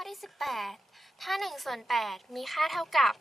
อที่ 18 ถ้า 1 ส่วน 8 มีค่าเท่ากับ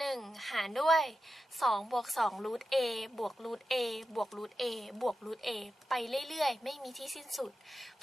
1 หารด้วย 2 บวก2รูท a บวกรูท a บวกรูท a บวกรูท a ไปเรื่อยๆ ไม่มีที่สิ้นสุด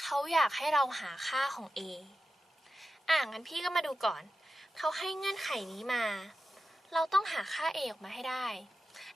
เขาอยากให้เราหาค่าของ a อะงั้นพี่ก็มาดูก่อน เขาให้เงื่อนไขนี้มา เราต้องหาค่า a ออกมาให้ได้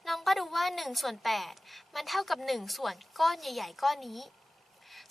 น้องก็ดูว่า1ส่วน8มันเท่ากับ 1 ส่วนก้อนใหญ่ ๆ ก้อนนี้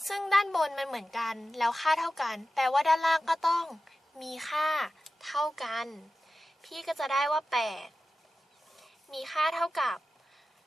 ซึ่งด้านบนมันเหมือนกัน แล้วค่าเท่ากัน แปลว่าด้านล่างก็ต้องมีค่าเท่ากัน พี่ก็จะได้ว่า 8 มีค่าเท่ากับ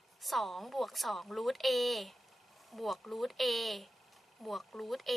2 บวก2รูท a บวกรูท a บวกรูท a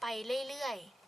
ไปเรื่อยๆ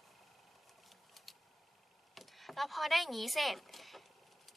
แล้วพอได้อย่างนี้เสร็จ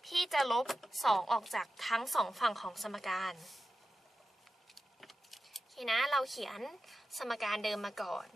พี่จะลบ 2 ออกจากทั้งสองฝั่งของสมการ นะ เราเขียนสมการเดิมมาก่อน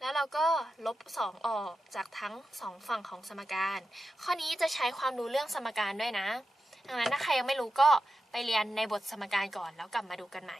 แล้วเราก็ลบ 2 ออกจากทั้งสองฝั่งของสมการ ข้อนี้จะใช้ความรู้เรื่องสมการด้วยนะ ดังนั้นถ้าใครยังไม่รู้ก็ไปเรียนในบทสมการก่อนแล้วกลับมาดูกันใหม่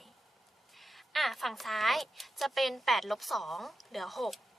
อะฝั่งซ้ายจะเป็น8ลบ2เหลือ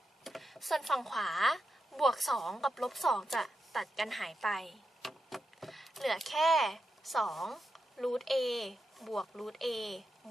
6 ส่วนฝั่งขวาบวก 2 กับลบ 2 จะตัดกันหายไป เหลือแค่2รูท a บวกรูท a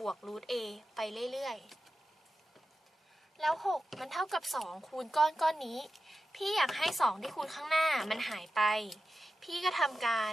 บวกรูท a ไปเรื่อยๆ แล้ว 6 มันเท่ากับ 2 คูณก้อนก้อนนี้ พี่อยากให้ 2 ที่คูณข้างหน้ามันหายไป พี่ก็ทำการ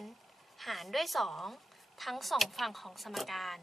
หารด้วย 2 ทั้งสองฝั่งของสมการ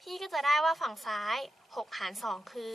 พี่ก็จะได้ว่าฝั่งซ้าย 6 หาร 2 คือ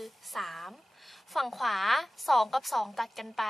3 ฝั่งขวา 2 กับ 2 ตัดกันไป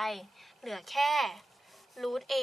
เหลือแค่รูท a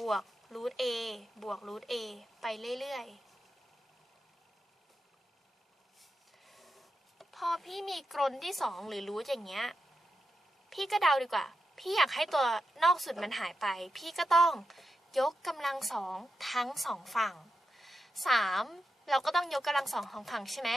บวกรูท a บวกรูท a ไปเรื่อยๆ พอพี่มีกรนที่2หรือรูทอย่างเงี้ย พี่ก็เดาดีกว่า พี่อยากให้ตัวนอกสุดมันหายไป พี่ก็ต้องยกกำลังสองทั้งสองฝั่ง3เราก็ต้องยกกำลังสองของฝั่งใช่ไหม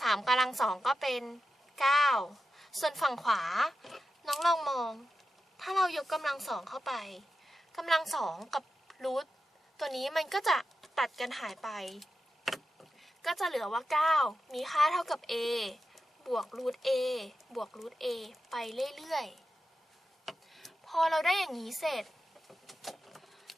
สามกำลังสองก็เป็น9ส่วนฝั่งขวา น้องลองมอง ถ้าเรายกกำลังสองเข้าไปกำลังสองกับรูทตัวนี้มันก็จะตัดกันหายไป ก็จะเหลือว่า 9 มีค่าเท่ากับ a บวกรูท a บวกรูท a ไปเรื่อยๆ พอเราได้อย่างนี้เสร็จ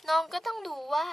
น้องก็ต้องดูว่า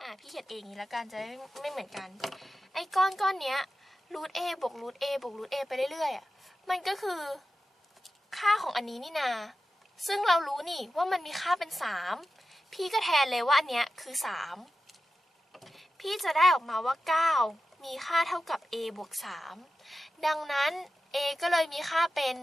อะ พี่เขียนเองนี้แล้วกันจะได้ไม่เหมือนกัน ไอ้ก้อนก้อนเนี้ยรูท a บวกรูท a บวกรูท a ไปเรื่อยๆอะ มันก็คือค่าของอันนี้นี่นา ซึ่งเรารู้นี่ว่ามันมีค่าเป็น 3 พี่ก็แทนเลยว่าอันเนี้ยคือ 3 พี่จะได้ออกมาว่า 9 มีค่าเท่ากับ a บวก 3 ดังนั้น a ก็เลยมีค่าเป็น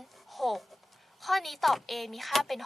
6 ข้อนี้ตอบ a มีค่าเป็น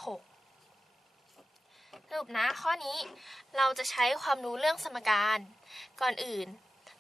6 สรุปนะข้อนี้เราจะใช้ความรู้เรื่องสมการ ก่อนอื่น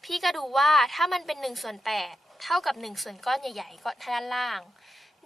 พี่ก็ดูว่าถ้ามันเป็น1ส่วน8เท่ากับ 1 ส่วนก้อนใหญ่ๆก็ด้านล่าง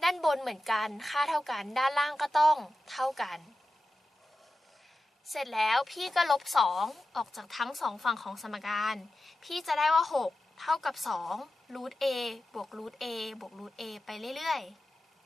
ด้านบนเหมือนกัน ค่าเท่ากัน ด้านล่างก็ต้องเท่ากัน เสร็จแล้วพี่ก็ลบ 2 ออกจากทั้งสองฝั่งของสมการ พี่จะได้ว่า 6 เท่ากับ2รูท a บวกรูท a บวกรูท a ไปเรื่อย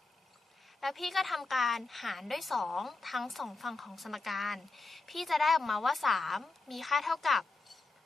ๆ แล้วพี่ก็ทำการหารด้วย 2 ทั้งสองฝั่งของสมการ พี่จะได้ออกมาว่า 3 มีค่าเท่ากับ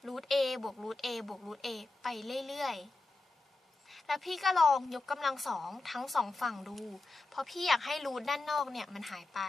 รูท a บวกรูท a บวกรูท a ไปเรื่อยๆ แล้วพี่ก็ลองยกกำลังสองทั้งสองฝั่งดู เพราะพี่อยากให้รูทด้านนอกเนี่ยมันหายไป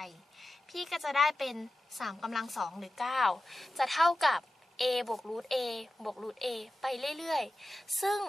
พี่ก็จะได้เป็น3กำลังสองหรือ 9 จะเท่ากับ a บวกรูท a บวกรูท a ไปเรื่อยๆ ซึ่ง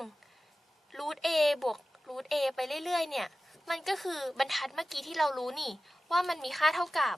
รูท a บวกรูท a ไปเรื่อยๆ เนี่ย มันก็คือบรรทัดเมื่อกี้ที่เรารู้นี่ ว่ามันมีค่าเท่ากับ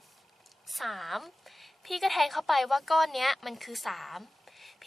3 พี่ก็แทนเข้าไปว่าก้อนเนี้ยมันคือ 3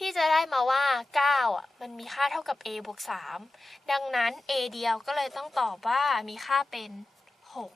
พี่จะได้มาว่า9อะมันมีค่าเท่ากับ a บวก3ดังนั้น a เดียวก็เลยต้องตอบว่ามีค่าเป็น 6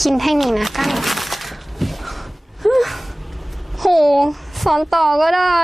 กินให้มีนะกั้งโหสอนต่อก็ได้